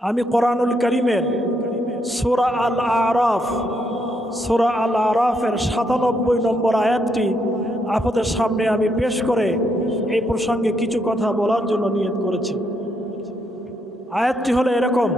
আমি কোরআনুল করিমের সুরা আল আরাফ সুরা আল আরাফের সাতানব্বই নম্বর আয়াতটি আপনাদের সামনে আমি পেশ করে এই প্রসঙ্গে কিছু কথা বলার জন্য নিয়ত করেছি। আয়াতটি হলো এরকম,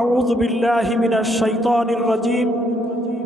আউযু বিল্লাহি মিনাশ শাইতানির রাজিম,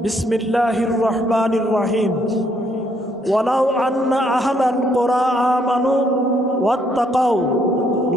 বিসমিল্লাহির রহমানির রহিম। ওয়ালাউ আন্না আহলাল কোরআ আমানু, ওয়াত্তাকাউ,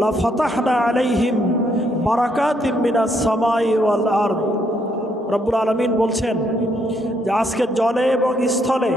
লাফাতাহনা আরদ। রব্বুল আলমিন বলছেন যে আজকে জলে এবং স্থলে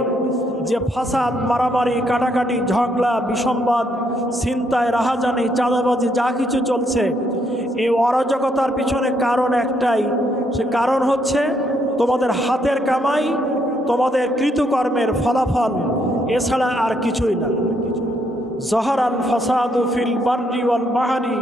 যে ফাসাদ, মারামারি, কাটাকাটি, ঝগড়া, বিসম্বাদ ছিনতায় রাহাজানি, চাঁদাবাজি, যা কিছু চলছে, এই অরাজকতার পিছনে কারণ একটাই। সে কারণ হচ্ছে তোমাদের হাতের কামাই, তোমাদের কৃতকর্মের ফলাফল, এছাড়া আর কিছুই না। জহর আল ফাসাদু ফিল বার্রি ওয়াল বাহারি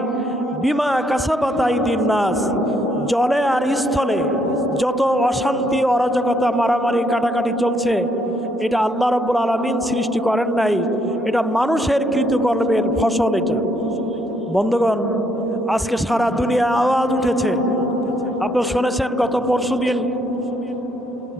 বিমা কাসাবাতাই দিন নাস জলে আর স্থলে যত অশান্তি, অরাজকতা, মারামারি, কাটাকাটি চলছে, এটা আল্লাহ রব্বুল আলমিন সৃষ্টি করেন নাই। এটা মানুষের কৃতকর্মের ফসল এটা। বন্ধুগণ, আজকে সারা দুনিয়া আওয়াজ উঠেছে। আপনারা শুনেছেন গত পরশু দিন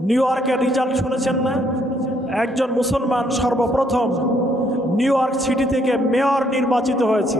নিউ ইয়র্কের রেজাল্ট শুনেছেন না? একজন মুসলমান সর্বপ্রথম নিউ ইয়র্ক সিটি থেকে মেয়র নির্বাচিত হয়েছে।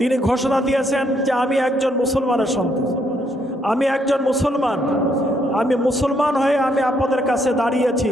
তিনি ঘোষণা দিয়েছেন যে আমি একজন মুসলমানের সন্তান আমি একজন মুসলমান। আমি মুসলমান হয়ে আমি আপনাদের কাছে দাঁড়িয়েছি।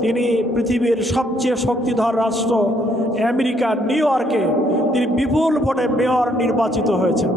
তিনি পৃথিবীর সবচেয়ে শক্তিধর রাষ্ট্র আমেরিকার নিউ ইয়র্কে। তিনি বিপুল ভোটে মেয়র নির্বাচিত হয়েছেন।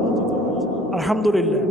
আলহামদুলিল্লাহ।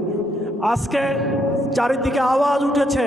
আজকে চারিদিকে আওয়াজ উঠেছে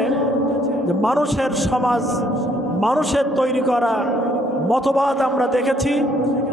যে মানুষের সমাজ, মানুষের তৈরি করা মতবাদ আমরা দেখেছি।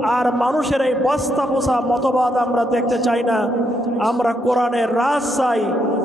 আর মানুষের এই বস্তা পোষা মতবাদ আমরা দেখতে চাই না। আমরা কোরআনের রাজ চাই,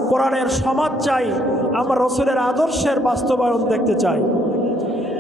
কোরআনের সমাজ চাই, আমরা রসুলের আদর্শের বাস্তবায়ন দেখতে চাই।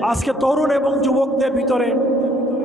আজকে তরুণ এবং যুবকদের ভিতরে,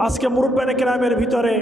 আজকে মুরব্বেন গ্রামের ভিতরে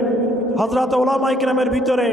হজরত ওলামাই গ্রামের ভিতরে,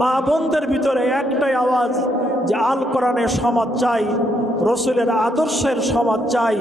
মা বোনদের ভিতরে একটাই আওয়াজ যে আল কোরআনের সমাজ চাই, রসুলের আদর্শের সমাজ চাই,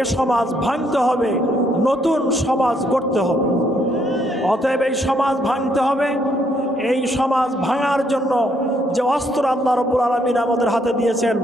এ সমাজ ভাঙতে হবে, নতুন সমাজ গড়তে হবে। অতএব এই সমাজ ভাঙতে হবে। এই সমাজ ভাঙার জন্য যে অস্ত্র আল্লাহ রব্বুল আলমিন আমাদের হাতে দিয়েছেন,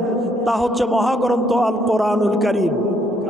তা হচ্ছে মহাগ্রন্থ আল কোরআনুল করিম।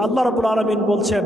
আল্লাহ রব্বুল আলমিন বলছেন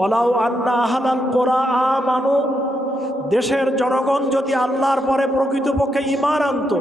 ওলাউ আন্না আহালাল কোরআ আমানু। দেশের জনগণ যদি আল্লাহর পরে প্রকৃতপক্ষে ইমান আনত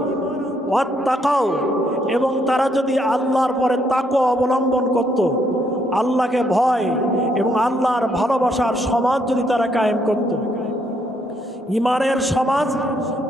তাকাও এবং তারা যদি আল্লাহর পরে তাকো অবলম্বন করত, আল্লাহকে ভয় এবং আল্লাহর ভালোবাসার সমাজ যদি তারা কায়েম করত। ইমানের সমাজ,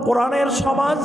কোরআনের সমাজ,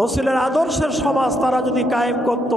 রসুলের আদর্শের সমাজ তারা যদি কায়েম করত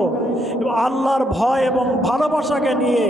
এবং আল্লাহর ভয় এবং ভালোবাসাকে নিয়ে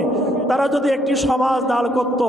তারা যদি একটি সমাজ দাঁড় করত,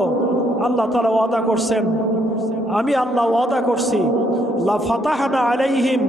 আল্লাহ তারা ওয়াদা করছেন। আমি আল্লাহ ওয়াদা করছি, লা ফাতাহানা আলাইহিম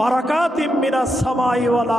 বারাকাতিম মিনাস সামাই ওয়াল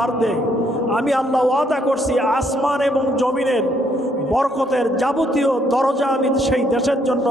আমি আল্লাহ ওয়াদা করছি, আসমান এবং জমিনের বরকতের যাবতীয় দরজা আমি সেই দেশের জন্য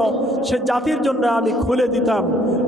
সে জাতির জন্য আমি খুলে দিতাম।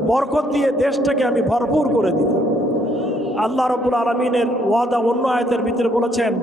বরকত দিয়ে দেশটাকে আমি ভরপুর করে দিতাম। আল্লাহ রব্বুল আলমিনের ওয়াদা অন্য আয়তের ভিতরে বলেছেন,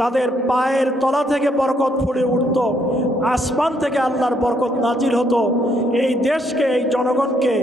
তাদের পায়ের তলা থেকে বরকত ফুটে উঠত, আসমান থেকে আল্লাহর বরকত নাজিল হতো। এই দেশকে, এই জনগণকে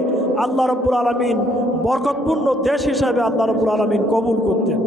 আল্লাহ রব্বুল আলমিন বরকতপূর্ণ দেশ হিসাবে আল্লাহ রব্বুল আলমিন কবুল করতেন।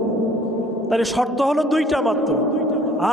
তাহলে শর্ত হলো দুইটা মাত্র।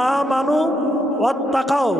আ মানু তাকাও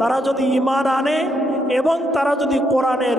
তারা যদি ইমান আনে এবং তারা যদি কোরআনের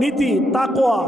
নীতি তাকোয়া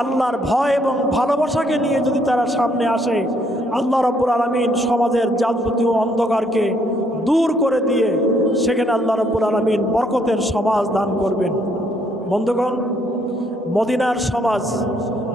আল্লাহর ভয় এবং ভালোবাসাকে নিয়ে যদি তারা সামনে আসে, আল্লাহ রব্বুল আলমিন সমাজের যাবতীয় অন্ধকারকে দূর করে দিয়ে সেখানে আল্লাহ রব্বুল আলমিন বরকতের সমাজ দান করবেন। বন্ধুগণ, মদিনার সমাজ,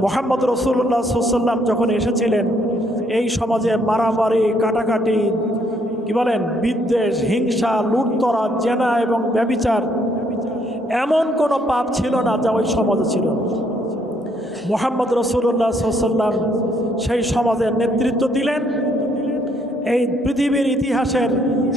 মোহাম্মদ রসুল্লাহ সাল্লাম যখন এসেছিলেন, এই সমাজে মারামারি, কাটাকাটি, কি বলেন, বিদ্বেষ, হিংসা, লুটতরা, জেনা এবং ব্যবিচার এমন কোনো পাপ ছিল না যা ওই সমাজে ছিল। মোহাম্মদ রসুল্লাহ সাল্লাম সেই সমাজের নেতৃত্ব দিলেন। এই পৃথিবীর ইতিহাসের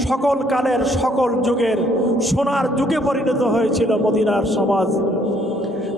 সকল কালের সকল যুগের সোনার যুগে পরিণত হয়েছিল মদিনার সমাজ।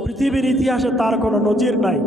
পৃথিবীর ইতিহাসে তার কোনো নজির নাই।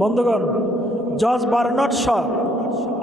বন্ধুগণ, জজ বার্নট শ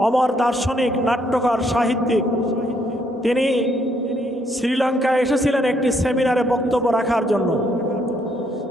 অমর দার্শনিক, নাট্যকার, সাহিত্যিক, তিনি শ্রীলঙ্কায় এসেছিলেন একটি সেমিনারে বক্তব্য রাখার জন্য।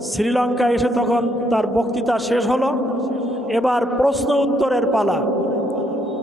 শ্রীলঙ্কা এসে তখন তার বক্তৃতা শেষ হলো। এবার প্রশ্ন উত্তরের পালা।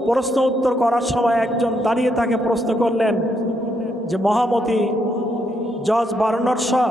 প্রশ্ন উত্তর করার সময় একজন দাঁড়িয়ে তাকে প্রশ্ন করলেন যে, মহামতি, জজ বার্নার শাহ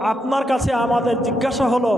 আপনার কাছে আমাদের জিজ্ঞাসা হলো,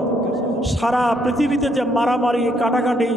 সারা পৃথিবীতে যে মারামারি, কাটাকাটি,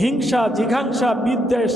হিংসা, জিঘাংসা, বিদ্বেষ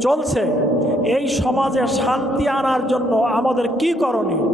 চলছে এই সমাজে শান্তি আনার জন্য আমাদের কি করণীয়?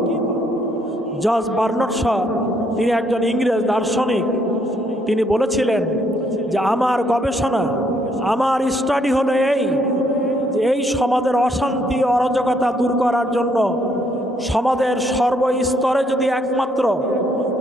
জজ বার্নট শ, তিনি একজন ইংরেজ দার্শনিক। তিনি বলেছিলেন যে, আমার গবেষণা, আমার স্টাডি হলো এই, যে এই সমাজের অশান্তি, অরাজকতা দূর করার জন্য সমাজের সর্বস্তরে যদি একমাত্র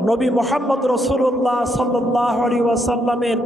নবী মোহাম্মদ রসুল্লাহ সাল্লাহ আলী ওয়াসাল্লামের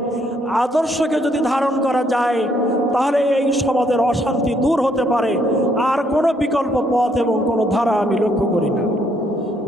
আদর্শকে যদি ধারণ করা যায়, তাহলে এই সমাজের অশান্তি দূর হতে পারে। আর কোনো বিকল্প পথ এবং কোনো ধারা আমি লক্ষ্য করি না।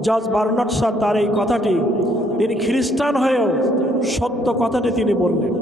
জজ বার্নাট শাহ তার এই কথাটি, তিনি খ্রিস্টান হয়েও সত্য কথাটি তিনি বললেন।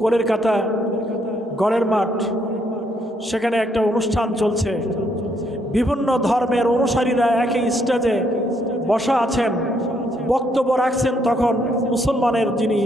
কোলের কাতা গড়ের মাঠ, সেখানে একটা অনুষ্ঠান চলছে। বিভিন্ন ধর্মের অনুসারীরা একই স্টেজে বসা আছেন। বক্তব্য রাখছেন তখন মুসলমানের যিনি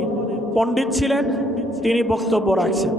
পণ্ডিত ছিলেন, তিনি বক্তব্য রাখছেন।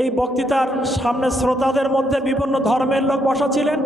এই বক্তৃতার সামনে শ্রোতাদের মধ্যে বিভিন্ন ধর্মের লোক বসা ছিলেন,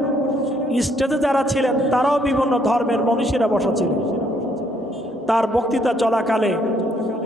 স্টেজে যারা ছিলেন, তারাও বিভিন্ন ধর্মের মনীষীরা বসা ছিলেন। তার বক্তৃতা চলাকালে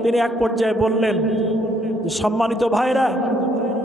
তিনি এক পর্যায়ে বললেন সম্মানিত ভাইরা,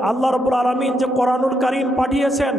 আল্লাহ রবুল আলমিন যে কোরআনুল করিম পাঠিয়েছেন,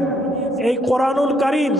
এই কোরআনুল করিম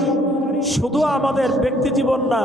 শুধু আমাদের ব্যক্তি জীবন না,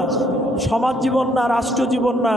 সমাজ জীবন না, রাষ্ট্র জীবন না,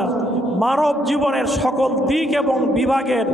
মানব জীবনের সকল দিক এবং বিভাগের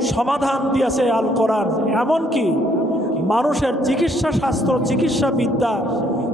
সমাধান দিয়েছে আল কোরআন। এমনকি মানুষের চিকিৎসা শাস্ত্র, চিকিৎসা বিদ্যা,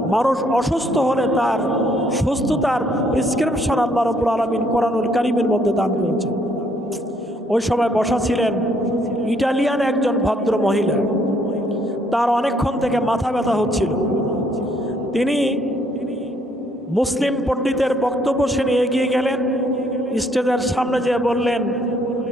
মানুষ অসুস্থ হলে তার সুস্থতার প্রেসক্রিপশন আল্লাহ রবুল আলমিন কোরআনুল করিমের মধ্যে দান করেছেন। ওই সময় বসা ছিলেন ইটালিয়ান একজন ভদ্র মহিলা। তার অনেকক্ষণ থেকে মাথা ব্যথা হচ্ছিল। তিনি মুসলিম পণ্ডিতের বক্তব্য শুনে এগিয়ে গেলেন। স্টেজের সামনে যেয়ে বললেন,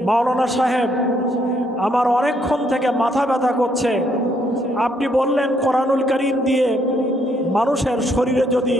মাওলানা সাহেব, আমার অনেকক্ষণ থেকে মাথা ব্যথা করছে। আপনি বললেন কোরআনুল করিম দিয়ে মানুষের শরীরে যদি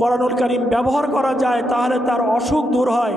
কোরআনুল করিম ব্যবহার করা যায়, তাহলে তার অসুখ দূর হয়।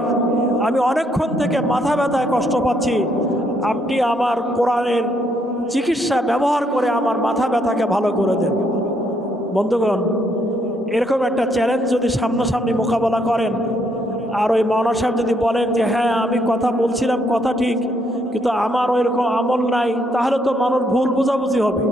আমি অনেকক্ষণ থেকে মাথা ব্যথায় কষ্ট পাচ্ছি। আপনি আমার কোরআনের চিকিৎসা ব্যবহার করে আমার মাথা ব্যথাকে ভালো করে দেন। বন্ধুগণ, এরকম একটা চ্যালেঞ্জ যদি সামনাসামনি মোকাবেলা করেন, আর ওই মাওনা সাহেব যদি বলেন যে হ্যাঁ আমি কথা বলছিলাম, কথা ঠিক, কিন্তু আমার ওইরকম আমল নাই, তাহলে তো মানুষ ভুল বোঝাবুঝি হবে।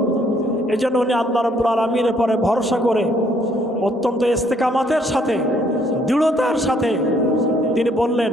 এই জন্য উনি আল্লাহ রব্বুল আলমীর পরে ভরসা করে অত্যন্ত ইস্তেকামাতের সাথে, দৃঢ়তার সাথে তিনি বললেন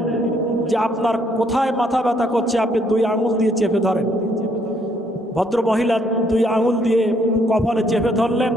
যে, আপনার কোথায় মাথা ব্যথা করছে, আপনি দুই আঙুল দিয়ে চেপে ধরেন। ভদ্র মহিলা দুই আঙুল দিয়ে কপালে চেপে ধরলেন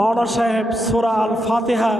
মাওনা সাহেব সোরা আল ফাতেহা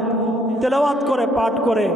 তেলাওয়াত করে, পাঠ করে,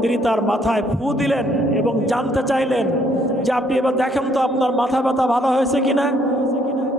তিনি তার মাথায় ফু দিলেন এবং জানতে চাইলেন যে আপনি এবার দেখেন তো আপনার মাথা ব্যথা ভালো হয়েছে কিনা।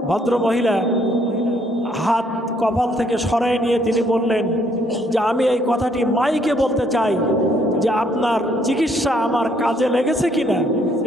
ভদ্র মহিলা হাত কপাল থেকে সরাই নিয়ে তিনি বললেন যে আমি এই কথাটি মাইকে বলতে চাই যে আপনার চিকিৎসা আমার কাজে লেগেছে কিনা,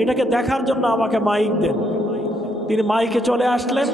এটাকে দেখার জন্য আমাকে মাইক দেন। তিনি মাইকে চলে আসলেন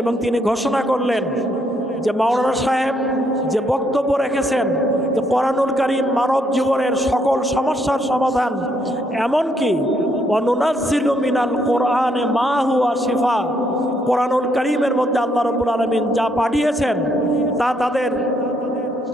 এবং তিনি ঘোষণা করলেন যে মাওলানা সাহেব যে বক্তব্য রেখেছেন যে কোরআনুল কারিম মানব জীবনের সকল সমস্যার সমাধান এমনকি অনুনাজিলু মিনাল কোরআনে মা হুয়া শিফা, কোরআনুল করিমের মধ্যে আল্লাহ রবুল আলমিন যা পাঠিয়েছেন তা তাদের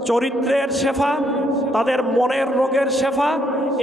চরিত্রের শেফা, তাদের মনের রোগের শেফা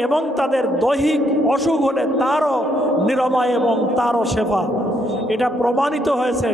এবং তাদের দৈহিক অসুখ হলে তারও নিরাময় এবং তারও শেফা। এটা প্রমাণিত হয়েছে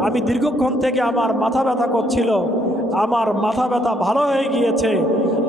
আমি দীর্ঘক্ষণ থেকে আমার মাথা ব্যথা করছিল। আমার মাথা ব্যথা ভালো হয়ে গিয়েছে।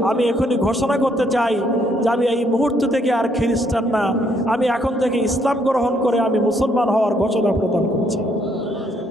আমি এখনই ঘোষণা করতে চাই যে আমি এই মুহূর্ত থেকে আর খ্রিস্টান না। আমি এখন থেকে ইসলাম গ্রহণ করে আমি মুসলমান হওয়ার ঘোষণা প্রদান করছি।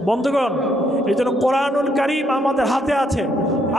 বন্ধুগণ, এই জন্য কোরআনুল করিম আমাদের হাতে আছে।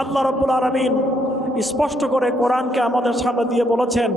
আল্লাহ রব্বুল আলমিন স্পষ্ট করে কোরআনকে আমাদের সামনে দিয়ে বলেছেন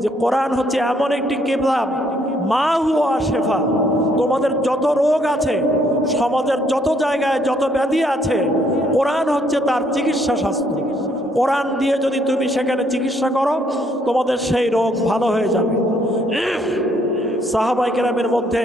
যে কোরআন হচ্ছে এমন একটি কিতাব, মা হুয়া শেফা। তোমাদের যত রোগ আছে সমাজের যত জায়গায় যত ব্যাধি আছে, কোরআন হচ্ছে তার চিকিৎসা শাস্ত্র। কোরআন দিয়ে যদি তুমি সেখানে চিকিৎসা করো, তোমাদের সেই রোগ ভালো হয়ে যাবে। সাহাবাই কেরামের মধ্যে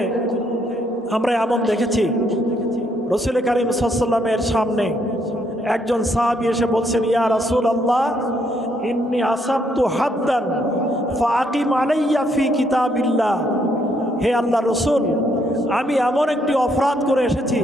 আমরা এমন দেখেছি, রসুল করিম সাল্লামের সামনে একজন সাহাবি এসে বলছেন, ইয়া রাসুল আল্লাহ ইন্নি আসাবতু হাদ্দান ফাকিম আলাইয়া ফি কিতাবিল্লাহ। হে আল্লাহ রসুল আমি এমন একটি অপরাধ করে এসেছি,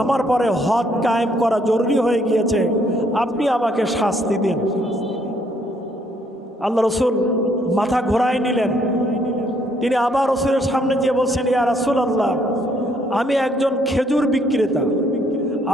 আমার পরে হদ কায়েম করা জরুরি হয়ে গিয়েছে, আপনি আমাকে শাস্তি দিন। আল্লাহ রসুল মাথা ঘোরায় নিলেন। তিনি আবার রসুলের সামনে গিয়ে বলছেন, ইয়া রাসুল আল্লাহ আমি একজন খেজুর বিক্রেতা।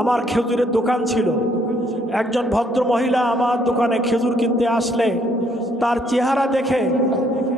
আমার খেজুরের দোকান ছিল। একজন ভদ্র মহিলা আমার দোকানে খেজুর কিনতে আসলে, তার চেহারা দেখে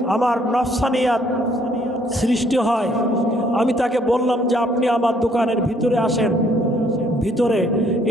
আমার নফসানিয়াত সৃষ্টি হয়। আমি তাকে বললাম যে আপনি আমার দোকানের ভিতরে আসেন। ভিতরে।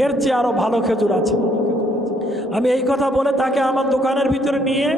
এর চেয়ে আরও ভালো খেজুর আছে। আমি এই কথা বলে তাকে আমার দোকানের ভিতরে নিয়ে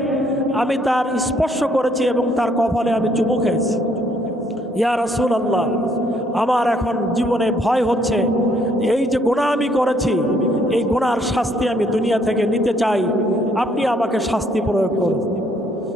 আমি তার স্পর্শ করেছি এবং তার কপালে আমি চুমু খেয়েছি। ইয়া রাসুল আল্লাহ আমার এখন জীবনে ভয় হচ্ছে। এই যে গোনা আমি করেছি, এই গোনার শাস্তি আমি দুনিয়া থেকে নিতে চাই। আপনি আমাকে শাস্তি প্রয়োগ করুন।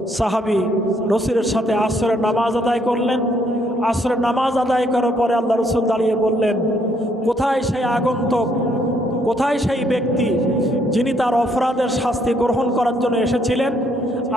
সাহাবি রসুলের সাথে আসরের নামাজ আদায় করলেন। আসরের নামাজ আদায় করার পরে আল্লাহ রসুল দাঁড়িয়ে বললেন, কোথায় সেই আগন্তক? কোথায় সেই ব্যক্তি যিনি তার অপরাধের শাস্তি গ্রহণ করার জন্য এসেছিলেন?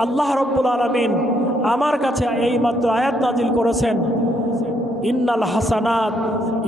আল্লাহ রব্বুল আলমিন আমার কাছে এই মাত্র আয়াত নাজিল করেছেন, ইন্নাল হাসানাত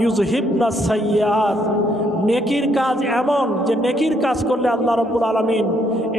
ইউজহিবনা সাইয়াত নেকির কাজ এমন যে নেকির কাজ করলে আল্লাহ রব্বুল আলমিন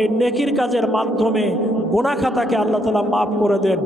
এই নেকির কাজের মাধ্যমে গোনা খাতাকে আল্লাহ তালা মাফ করে দেন।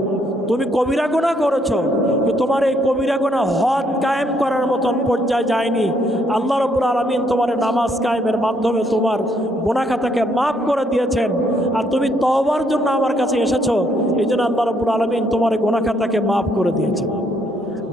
তুমি কবিরা গোনা করেছ তোমার এই কবিরা গোনা হদ কায়েম করার মতন পর্যায়ে যায়নি। আল্লাহ রব্বুল আলমিন তোমার নামাজ কায়েমের মাধ্যমে তোমার গোনা খাতাকে মাফ করে দিয়েছেন। আর তুমি তওবার জন্য আমার কাছে এসেছ এই জন্য আল্লাহ রব্বুল আলমিন তোমার গোনা খাতাকে মাফ করে দিয়েছেন।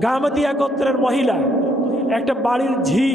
গামদিয়া গোত্রের মহিলা, একটা বাড়ির ঝি,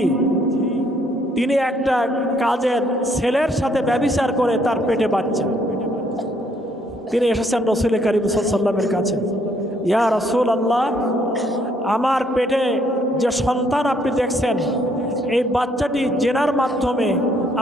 তিনি একটা কাজের ছেলের সাথে ব্যবিচার করে তার পেটে বাচ্চা। তিনি এসেছেন রসুল করিম সাল্লামের কাছে। ইয়া রসুল আল্লাহ আমার পেটে যে সন্তান আপনি দেখছেন, এই বাচ্চাটি জেনার মাধ্যমে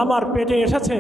আমার পেটে এসেছে,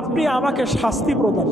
আপনি আমাকে শাস্তি প্রদান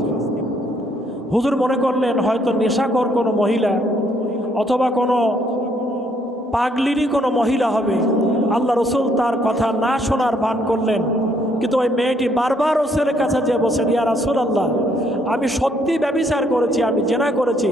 হুজুর মনে করলেন, হয়তো নেশাকর কোনো মহিলা অথবা কোনো পাগলিরই কোনো মহিলা হবে। আল্লাহ রসুল তার কথা না শোনার ভান করলেন, কিন্তু ওই মেয়েটি বারবার রসুলের কাছে যে বসেন, ইয়া রাসুল আল্লাহ আমি সত্যি ব্যবিচার করেছি, আমি জেনা করেছি,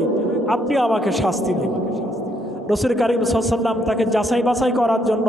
আপনি আমাকে শাস্তি দিন। রসুল করিম সাল্লাম তাকে যাচাই বাছাই করার জন্য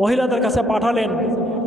মহিলাদের কাছে পাঠালেন,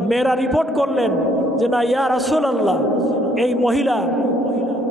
মেয়েরা রিপোর্ট করলেন যে, না, ইয়া রাসুল আল্লাহ এই মহিলা,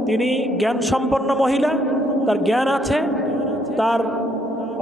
তিনি জ্ঞান সম্পন্ন মহিলা, তার জ্ঞান আছে, তার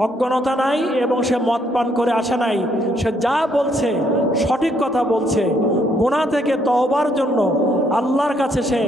অজ্ঞানতা নাই এবং সে মদ পান করে আসে নাই, সে যা বলছে, সঠিক কথা বলছে গোনা থেকে তহবার জন্য আল্লাহর কাছে সে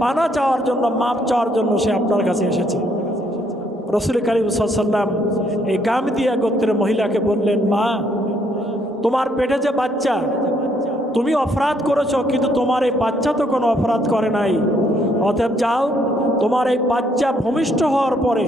পানা চাওয়ার জন্য, মাপ চাওয়ার জন্য সে আপনার কাছে এসেছে। রসুল করিম সাল্লাম এই গামদিয়া গোত্রের মহিলাকে বললেন, মা, তোমার পেটে যে বাচ্চা, তুমি অপরাধ করেছ, কিন্তু তোমার এই বাচ্চা তো কোনো অপরাধ করে নাই। অতএব যাও, তোমার এই বাচ্চা ভূমিষ্ঠ হওয়ার পরে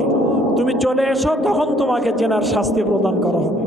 তুমি চলে এসো, তখন তোমাকে জেনার শাস্তি প্রদান করা হবে।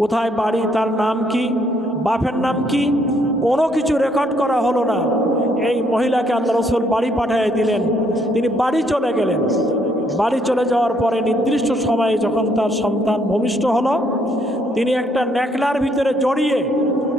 কোথায় বাড়ি, তার নাম কি, বাপের নাম কি, কোনো কিছু রেকর্ড করা হলো না। এই মহিলাকে আল্লাহ রসুল বাড়ি পাঠিয়ে দিলেন। তিনি বাড়ি চলে গেলেন। বাড়ি চলে যাওয়ার পরে নির্দিষ্ট সময়ে যখন তার সন্তান ভূমিষ্ঠ হলো, তিনি একটা ন্যাকলার ভিতরে জড়িয়ে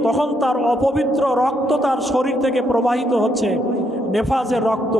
তখন তার অপবিত্র রক্ত তার শরীর থেকে প্রবাহিত হচ্ছে, নেফাজের রক্ত।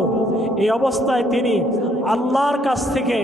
এই অবস্থায় তিনি আল্লাহর কাছ থেকে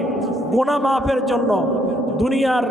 গোনা মাফের জন্য দুনিয়ার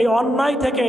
এই অন্যায় থেকে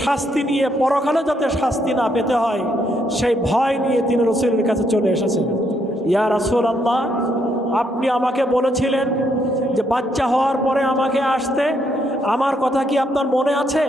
শাস্তি নিয়ে পরকালে যাতে শাস্তি না পেতে হয়, সেই ভয় নিয়ে তিনি রসুলের কাছে চলে এসেছেন। ইয়া রাসুল আল্লাহ আপনি আমাকে বলেছিলেন যে বাচ্চা হওয়ার পরে আমাকে আসতে, আমার কথা কি আপনার মনে আছে?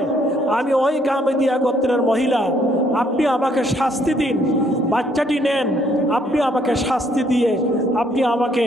আমি ওই গামেদিয়া গোত্রের মহিলা, আপনি আমাকে শাস্তি দিন, বাচ্চাটি নেন, আপনি আমাকে শাস্তি দিয়ে, আপনি আমাকে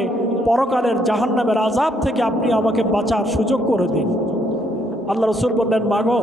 পরকালের জাহান্নামের আজাব থেকে আপনি আমাকে বাঁচার সুযোগ করে দিন। আল্লাহ রসুল বললেন, মাগো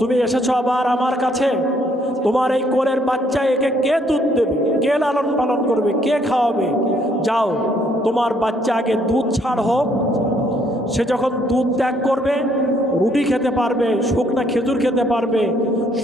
তুমি এসেছ আবার আমার কাছে? তোমার এই কোলের বাচ্চা একে কে দুধ দেবে? কে লালন পালন করবে? কে খাওয়াবে? যাও, তোমার বাচ্চা আগে দুধ ছাড় হোক। সে যখন দুধ ত্যাগ করবে, রুটি খেতে পারবে, শুকনা খেজুর খেতে পারবে,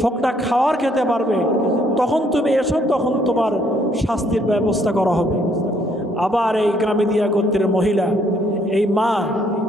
শুকনা খাওয়ার খেতে পারবে, তখন তুমি এসো, তখন তোমার শাস্তির ব্যবস্থা করা হবে। আবার এই গামিদিয়া গোত্রের মহিলা, এই মা,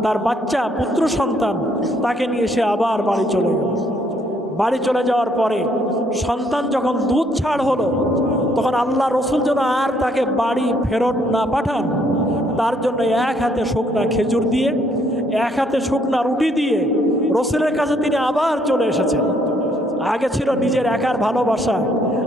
তার বাচ্চা, পুত্র, সন্তান, তাকে নিয়ে সে আবার বাড়ি চলে গেল। বাড়ি চলে যাওয়ার পরে সন্তান যখন দুধ ছাড় হলো, তখন আল্লাহ রসুল যেন আর তাকে বাড়ি ফেরত না পাঠান, তার জন্য এক হাতে শুকনা খেজুর দিয়ে, এক হাতে শুকনা রুটি দিয়ে রসুলের কাছে তিনি আবার চলে এসেছেন। আগে ছিল নিজের একার ভালোবাসা,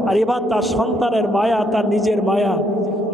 আর এবার তার সন্তানের মায়া, তার নিজের মায়া,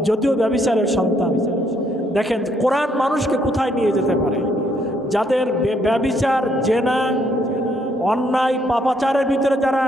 যদিও ব্যবিচারের সন্তান। দেখেন, কোরআন মানুষকে কোথায় নিয়ে যেতে পারে? যাদের ব্যবিচার, জেনা অন্যায় পাপাচারের ভিতরে যারা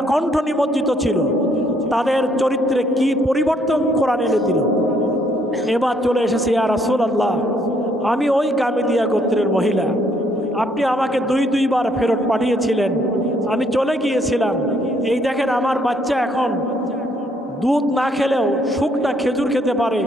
আকণ্ঠ নিমজ্জিত ছিল, তাদের চরিত্রে কি পরিবর্তন কোরআন এনে দিল? এবার চলে এসেছে, ইয়া রাসুল আল্লাহ আমি ওই কামিদিয়া গোত্রের মহিলা। আপনি আমাকে দুই দুইবার ফেরত পাঠিয়েছিলেন। আমি চলে গিয়েছিলাম। এই দেখেন আমার বাচ্চা এখন দুধ না খেলেও শুকনা খেজুর খেতে পারে,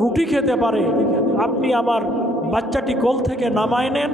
রুটি খেতে পারে। আপনি আমার বাচ্চাটি কোল থেকে নামায় নেন,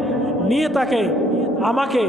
নিয়ে তাকে আমাকে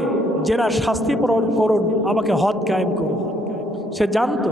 জেনার শাস্তি প্রদান করুন, আমাকে হদ কায়েম করুন। সে জানতো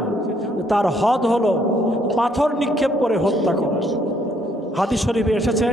তার হদ হলো পাথর নিক্ষেপ করে হত্যা করা। হাদিস শরীফে এসেছে,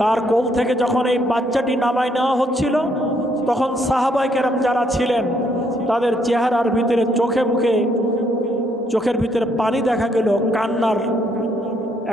তার কোল থেকে যখন এই বাচ্চাটি নামায় নেওয়া হচ্ছিল, তখন সাহাবাই কেরাম যারা ছিলেন, তাদের চেহারার ভিতরে চোখে মুখে, চোখের ভিতরে পানি দেখা গেল, কান্নার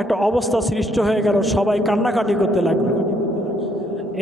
একটা অবস্থা সৃষ্টি হয়ে গেল, সবাই কান্নাকাটি করতে লাগল।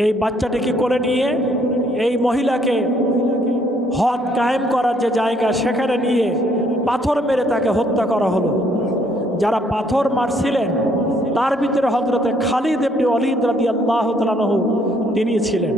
এই বাচ্চাটিকে করে নিয়ে এই মহিলাকে হদ কায়েম করার যে জায়গা, সেখানে নিয়ে পাথর মেরে তাকে হত্যা করা হলো। যারা পাথর মারছিলেন, তার ভিতরে হজরতে খালিদ এমনি অলিদ রাদি আল্লাহ তালানহ তিনি ছিলেন।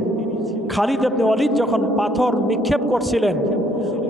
খালিদ এমনি অলিদ যখন পাথর নিক্ষেপ করছিলেন,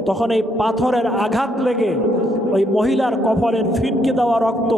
তখন এই পাথরের আঘাত লেগে ওই মহিলার কপালের ফিনকে দেওয়া রক্ত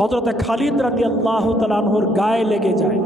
হজরতে খালিদ রাদি আল্লাহ তালানহুর গায়ে লেগে যায়।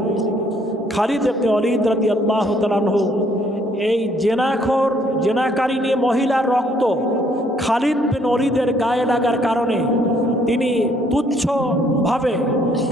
খালিদ এমনি অলিদ রাদি আল্লাহ তালানহু এই জেনাখর জেনাকারিনী মহিলার রক্ত খালিদ বিন অলিদের গায়ে লাগার কারণে তিনি তুচ্ছভাবে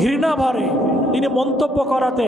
ঘৃণা ভরে তিনি মন্তব্য করাতে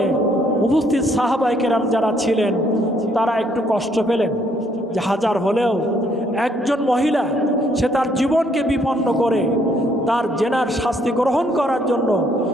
উপস্থিত সাহাবাইকেরাম যারা ছিলেন, তারা একটু কষ্ট পেলেন যে হাজার হলেও একজন মহিলা সে তার জীবনকে বিপন্ন করে, তার জেনার শাস্তি গ্রহণ করার জন্য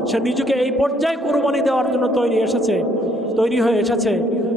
সে নিজেকে এই পর্যায়ে কোরবানি দেওয়ার জন্য তৈরি এসেছে, তৈরি হয়ে এসেছে।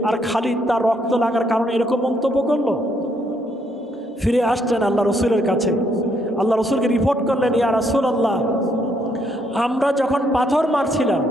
আর খালিদ তার রক্ত লাগার কারণে এরকম মন্তব্য করল? ফিরে আসছেন আল্লাহ রসুলের কাছে। আল্লাহ রসুলকে রিপোর্ট করলেন, ইয়া রাসুল আল্লাহ আমরা যখন পাথর মারছিলাম,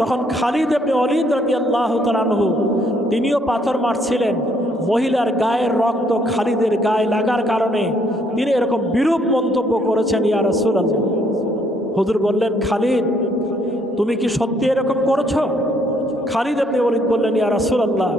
তখন খালিদ এমনি অলিদ রবি আল্লাহ তালানহু তিনিও পাথর মারছিলেন। মহিলার গায়ের রক্ত খালিদের গায়ে লাগার কারণে তিনি এরকম বিরূপ মন্তব্য করেছেন, ইয়া রাসুল আল্লাহ হুজুর বললেন, খালিদ, তুমি কি সত্যি এরকম করেছ? খালিদ আপনি ওলিদ বললেন, ইয়া রাসুল আল্লাহ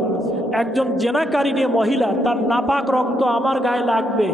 একজন জেনাকারিনী মহিলা, তার নাপাক রক্ত আমার গায়ে লাগবে।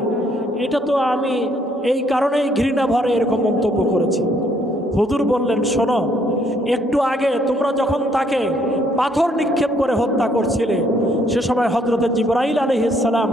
এটা তো আমি এই কারণেই ঘৃণা ভরে এরকম মন্তব্য করেছি। হুজুর বললেন, শোনো, একটু আগে তোমরা যখন তাকে পাথর নিক্ষেপ করে হত্যা করছিলে, সে সময় হজরত জিব্রাইল আলহিসাল্লাম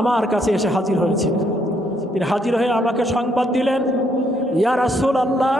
আমার কাছে এসে হাজির হয়েছিলেন। তিনি হাজির হয়ে আমাকে সংবাদ দিলেন, ইয়া রাসুল আল্লাহ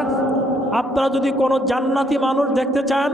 আপনারা যদি কোনো জান্নাতি মানুষ দেখতে চান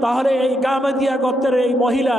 তাহলে এই গামেদিয়া গোত্রের এই মহিলা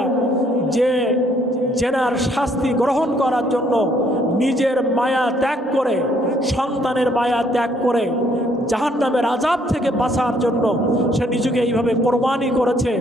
যে জেনার শাস্তি গ্রহণ করার জন্য নিজের মায়া ত্যাগ করে, সন্তানের মায়া ত্যাগ করে জাহান নামের আজাব থেকে বাঁচার জন্য সে নিজেকে এইভাবে কোরবানি করেছে।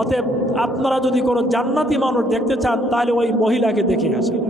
অতএব আপনারা যদি কোনো জান্নাতি মানুষ দেখতে চান, তাহলে ওই মহিলাকে দেখে আসেন।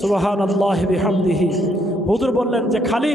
সুবাহান হুজুর বললেন যে খালি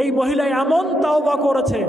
এই মহিলা এমন তওবা করেছে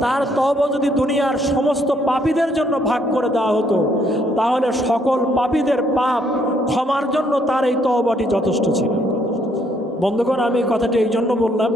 তার তব যদি দুনিয়ার সমস্ত পাপীদের জন্য ভাগ করে দেওয়া হতো, তাহলে সকল পাপীদের পাপ ক্ষমার জন্য তার এই তওবাটি যথেষ্ট ছিল। বন্ধুগণ, আমি কথাটি এই জন্য বললাম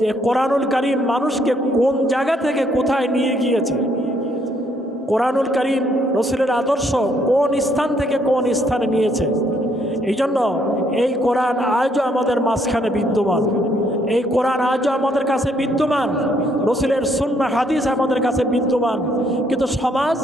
যে কোরআনুল কারিম মানুষকে কোন জায়গা থেকে কোথায় নিয়ে গিয়েছে? কোরআনুল করিম রসুলের আদর্শ কোন স্থান থেকে কোন স্থানে নিয়েছে? এই জন্য এই কোরআন আজও আমাদের মাঝখানে বিদ্যমান। এই কোরআন আজও আমাদের কাছে বিদ্যমান। রসুলের সুন্না হাদিস আমাদের কাছে বিদ্যমান। কিন্তু সমাজ,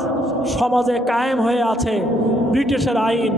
সমাজে কায়েম হয়ে আছে ব্রিটিশের আইন,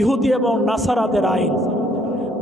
ইহুদি এবং নাসারাদের আইন।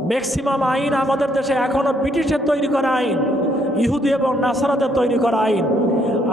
ম্যাক্সিমাম আইন আমাদের দেশে এখনও ব্রিটিশের তৈরি করা আইন, ইহুদি এবং নাসারাদের তৈরি করা আইন।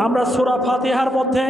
আমরা সুরা ফাতিহার মধ্যে,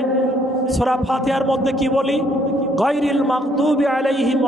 সুরা ফাতিহার মধ্যে কি বলি? গৈরিল মাকদুবি আলাইহিম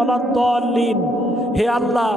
হে আল্লাহ,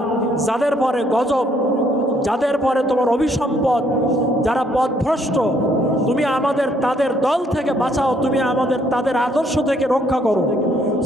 যাদের পরে গজব যাদের পরে তোমার অভিসম্পদ, যারা পথভ্রষ্ট, তুমি আমাদের তাদের দল থেকে বাঁচাও, তুমি আমাদের তাদের আদর্শ থেকে রক্ষা করো।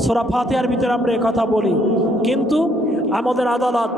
সোরা ফাতিহার ভিতরে আমরা কথা বলি, কিন্তু আমাদের আদালত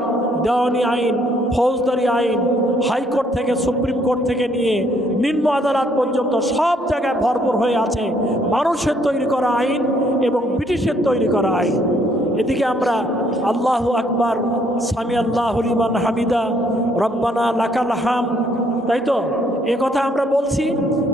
দেওয়ানি আইন, ফৌজদারি আইন, হাইকোর্ট থেকে, সুপ্রিম কোর্ট থেকে নিয়ে নিম্ন আদালত পর্যন্ত সব জায়গায় ভরপুর হয়ে আছে মানুষের তৈরি করা আইন এবং ব্রিটিশের তৈরি করা আইন। এদিকে আমরা আল্লাহ আকবার সামি আল্লাহ হলিমান হামিদা রব্বানা লাকাল হাম। তাই তো? এ কথা আমরা বলছি,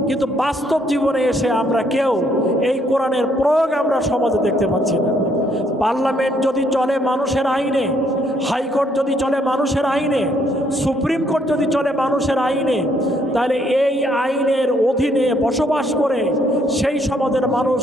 কিন্তু বাস্তব জীবনে এসে আমরা কেউ এই কোরআনের প্রয়োগ আমরা সমাজে দেখতে পাচ্ছি না। পার্লামেন্ট যদি চলে মানুষের আইনে, হাইকোর্ট যদি চলে মানুষের আইনে, সুপ্রিম কোর্ট যদি চলে মানুষের আইনে, তাহলে এই আইনের অধীনে বসবাস করে সেই সমাজের মানুষ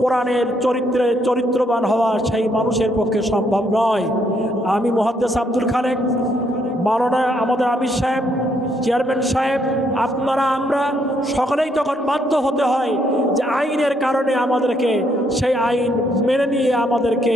কোরআনের চরিত্রে চরিত্রবান হওয়া সেই মানুষের পক্ষে সম্ভব নয়। আমি মহাদ্দেস আব্দুল খালেক। মাওলানা আমাদের আমির সাহেব, চেয়ারম্যান সাহেব, আপনারা, আমরা সকলেই তখন বাধ্য হতে হয় যে আইনের কারণে আমাদেরকে সেই আইন মেনে নিয়ে আমাদেরকে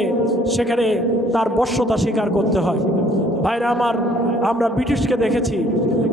সেখানে তার বশ্যতা স্বীকার করতে হয়। ভাইরা আমার, আমরা ব্রিটিশকে দেখেছি,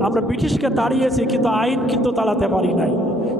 আমরা ব্রিটিশকে তাড়িয়েছি, কিন্তু আইন কিন্তু তাড়াতে পারি নাই।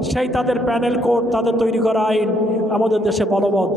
সেই তাদের প্যানেল কোড, তাদের তৈরি করা আইন আমাদের দেশে বলবৎ।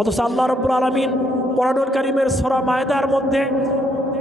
অথচ আল্লাহ রব্বুল আলমিন কোরআনুল করিমের সোরা মায়দার মধ্যে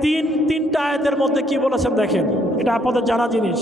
তিন, তিনটা আয়াতের মধ্যে কি বলেছেন দেখেন? এটা আপনাদের জানা জিনিস।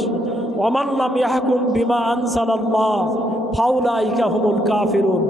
অমাল্লাম ইয়াহকুম বিমা আনসালাল্লাহ, ফাউলাইকা হুমুল কাফিরুন।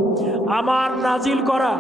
আমার নাজিল করা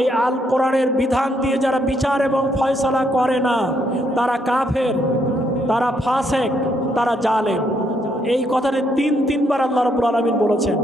এই আল কোরআনের বিধান দিয়ে যারা বিচার এবং ফয়সালা করে না, তারা কাফের, তারা ফাসেক, তারা জালেম। এই কথাটি তিন, তিনবার আল্লাহ রবুল আলমিন বলেছেন।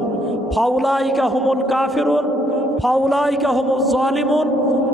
ফাউলাইকা হুমুল কাফিরুন, ফাউলাইকা হুমুল জালিমুন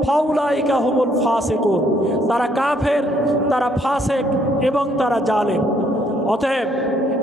ফাউলাইকা হুমুল ফাসেকুন। তারা কাফের, তারা ফাসেক এবং তারা জালেম। অতএব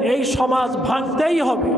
এই সমাজ ভাঙতেই হবে।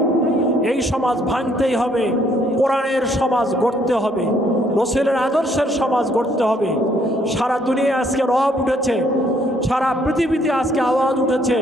এই সমাজ ভাঙতেই হবে। কোরআনের সমাজ গড়তে হবে। রসুলের আদর্শের সমাজ গড়তে হবে। সারা দুনিয়ায় আজকে রব উঠেছে। সারা পৃথিবীতে আজকে আওয়াজ উঠেছে।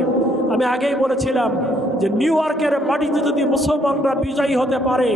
আমি আগেই বলেছিলাম যে নিউ ইয়র্কের মাটিতে যদি মুসলমানরা বিজয়ী হতে পারে,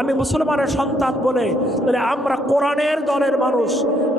আমি মুসলমানের সন্তান বলে, তাহলে আমরা কোরআনের দলের মানুষ,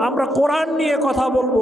আমরা কোরআন নিয়ে কথা বলব,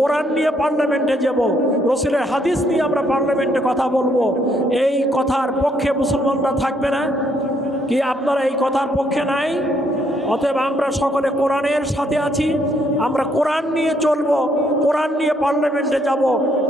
কোরআন নিয়ে পার্লামেন্টে যাব, রসুলের হাদিস নিয়ে আমরা পার্লামেন্টে কথা বলব। এই কথার পক্ষে মুসলমানরা থাকবে না। কি আপনারা এই কথার পক্ষে নাই? অতএব আমরা সকলে কোরআনের সাথে আছি, আমরা কোরআন নিয়ে চলবো। কোরআন নিয়ে পার্লামেন্টে যাব,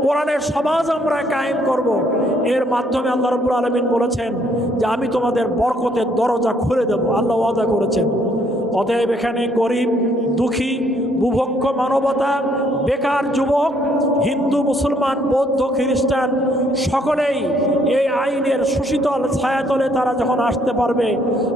কোরআনের সমাজ আমরা কায়েম করব। এর মাধ্যমে আল্লাহ রব্বুল আলমিন বলেছেন যে আমি তোমাদের বরকতের দরজা খুলে দেব আল্লাহ ওয়াদা করেছেন অতএব এখানে গরিব, দুঃখী, বুভক্ষ, মানবতা, বেকার, যুবক হিন্দু, মুসলমান, বৌদ্ধ, খ্রিস্টান, সকলেই এই আইনের সুশীতল ছায়াতলে তারা যখন আসতে পারবে,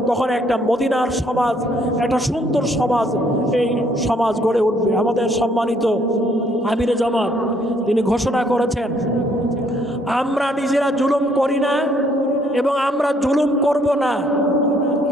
তখন একটা মদিনার সমাজ, একটা সুন্দর সমাজ এই সমাজ গড়ে উঠবে। আমাদের সম্মানিত আমিরে জামাত, তিনি ঘোষণা করেছেন, আমরা নিজেরা জুলুম করি না এবং আমরা জুলুম করব না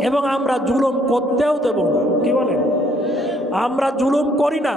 এবং আমরা জুলুম করতেও দেব না। কি বলেন? আমরা জুলুম করি না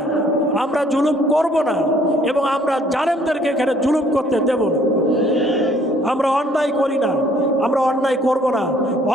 আমরা জুলুম করব না এবং আমরা জালেমদেরকে এখানে জুলুম করতে দেব না। আমরা অন্যায় করি না, আমরা অন্যায় করব না।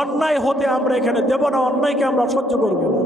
অন্যায় হতে আমরা এখানে দেব না, অন্যায়কে আমরা সহ্য করব না।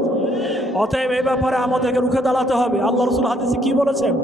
অতএব এই ব্যাপারে আমাদেরকে রুখে দাঁড়াতে হবে। আল্লাহ রসুল হাদিসে কি বলেছেন?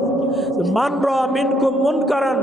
মান রা মিনকুম মুনকারান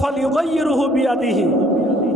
ফালিউগাইয়িরুহু বিয়াদিহি।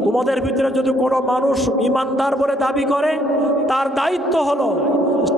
তোমাদের ভিতরে যদি কোনো মানুষ ইমানদার বলে দাবি করে, তার দায়িত্ব হলো,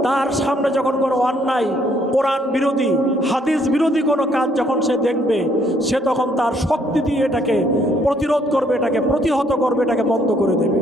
তার সামনে যখন কোনো অন্যায় কোরআন বিরোধী, হাদিস বিরোধী কোনো কাজ যখন সে দেখবে, সে তখন তার শক্তি দিয়ে এটাকে প্রতিরোধ করবে, এটাকে প্রতিহত করবে, এটাকে বন্ধ করে দেবে।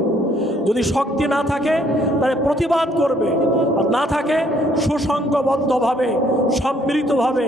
যদি শক্তি না থাকে, তাহলে প্রতিবাদ করবে। আর না থাকে সুসংঘবদ্ধভাবে সম্মিলিতভাবে,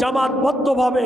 জামাতবদ্ধভাবে,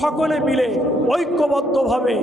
সকলে মিলে, ঐক্যবদ্ধভাবে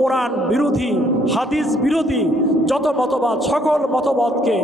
কোরআন বিরোধী, হাদিস বিরোধী, যত মতবাদ, সকল মতবাদকে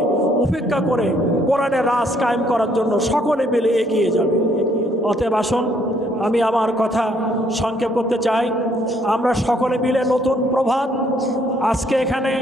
উপেক্ষা করে কোরআনের রাজ কায়েম করার জন্য সকলে মিলে এগিয়ে যাবে। অতএব আসুন, আমি আমার কথা সংক্ষেপ করতে চাই। আমরা সকলে মিলে নতুন প্রভাত, আজকে এখানে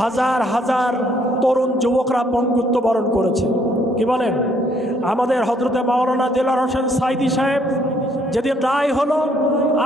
হাজার হাজার তরুণ যুবকরা পঙ্গুত্ব বরণ করেছে। কি বলেন? আমাদের হজরতে মাওলানা দিলার হোসেন সাইদি সাহেব, যেদিন রায় হলো,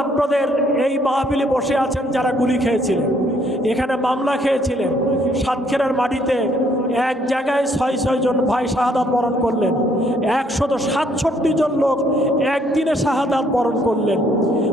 আপনাদের এই মাহফিলে বসে আছেন যারা গুলি খেয়েছিলেন। এখানে মামলা খেয়েছিলেন, সাতক্ষীরার মাটিতে এক জায়গায় ছয় ছয় জন ভাই শাহাদাত বরণ করলেন। একশত সাতষট্টি জন লোক একদিনে শাহাদাত বরণ করলেন।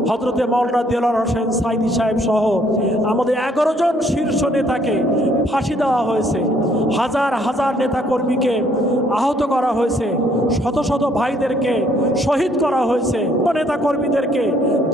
হজরতে মাওলানা দেলার হোসেন সাইদি সাহেব সহ আমাদের এগারো জন শীর্ষ নেতাকে ফাঁসি দেওয়া হয়েছে। হাজার হাজার নেতাকর্মীকে আহত করা হয়েছে। শত শত ভাইদেরকে শহীদ করা হয়েছে। নেতাকর্মীদেরকে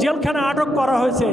জেলখানে আটক করা হয়েছে।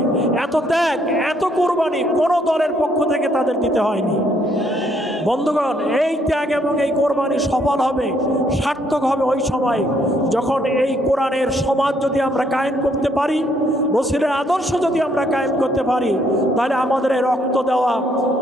এত ত্যাগ, এত কোরবানি কোনো দলের পক্ষ থেকে তাদের দিতে হয়নি। বন্ধুগণ, এই ত্যাগ এবং এই কোরবানি সফল হবে, সার্থক হবে ওই সময় যখন এই কোরআনের সমাজ যদি আমরা কায়েম করতে পারি, রসিলের আদর্শ যদি আমরা কায়েম করতে পারি, তাহলে আমাদের এই রক্ত দেওয়া,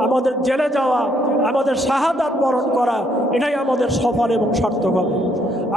আমাদের জেলে যাওয়া, আমাদের শাহাদাত বরণ করা, এটাই আমাদের সফল এবং সার্থক হবে।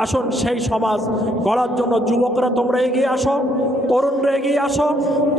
আসুন সেই সমাজ গড়ার জন্য যুবকরা তোমরা এগিয়ে আসো তরুণরা এগিয়ে আসো।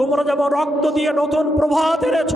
তোমরা যেমন রক্ত দিয়ে নতুন প্রভাত এনেছ,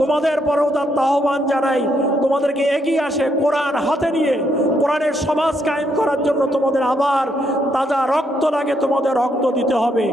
তোমাদের পরেও তার আহ্বান জানাই, তোমাদেরকে এগিয়ে আসে কোরআন হাতে নিয়ে। কোরআনের সমাজ কায়েম করার জন্য তোমাদের আবার তাজা রক্ত লাগে, তোমাদের রক্ত দিতে হবে।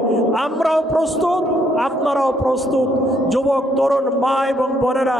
আমরাও প্রস্তুত, আপনারাও প্রস্তুত। যুবক, তরুণ, মা এবং বোনেরা,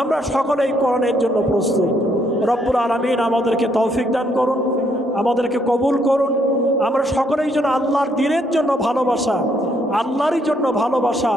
আমরা সকলেই কোরআনের জন্য প্রস্তুত। রব্বুল আলমিন আমাদেরকে তৌফিক দান করুন, আমাদেরকে কবুল করুন। আমরা সকলেই যেন আল্লাহর দিনের জন্য ভালোবাসা, আল্লাহরই জন্য ভালোবাসা,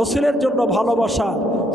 রসুলের জন্য ভালোবাসা,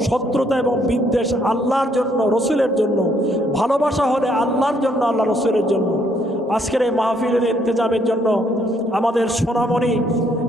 শত্রুতা এবং বিদ্বেষ আল্লাহর জন্য, রসুলের জন্য। ভালোবাসা হলে আল্লাহর জন্য, আল্লাহ রসুলের জন্য। আজকের এই মাহফিলের ইন্তজামের জন্য আমাদের সোনামণি,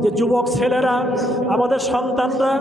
যে যুবক ছেলেরা, আমাদের সন্তানরা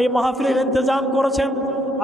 এই মাহফিলের ইন্তজাম করেছেন,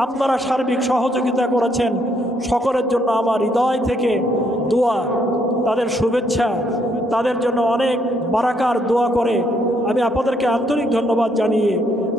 আপনারা সার্বিক সহযোগিতা করেছেন। সকলের জন্য আমার হৃদয় থেকে দোয়া, তাদের শুভেচ্ছা তাদের জন্য অনেক বারাকার দোয়া করে। আমি আপনাদেরকে আন্তরিক ধন্যবাদ জানিয়ে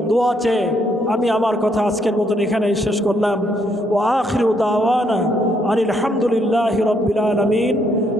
দোয়া চেয়ে আমি আমার কথা আজকের মতন এখানেই শেষ করলাম। ও আখির দাওয়ানা আনিল হামদুলিল্লাহ রব্বিল আলমিন।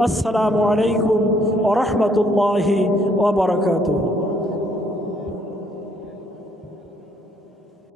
আসসালামু আলাইকুম ও রহমতুল্লাহি ওবরাকাতুহ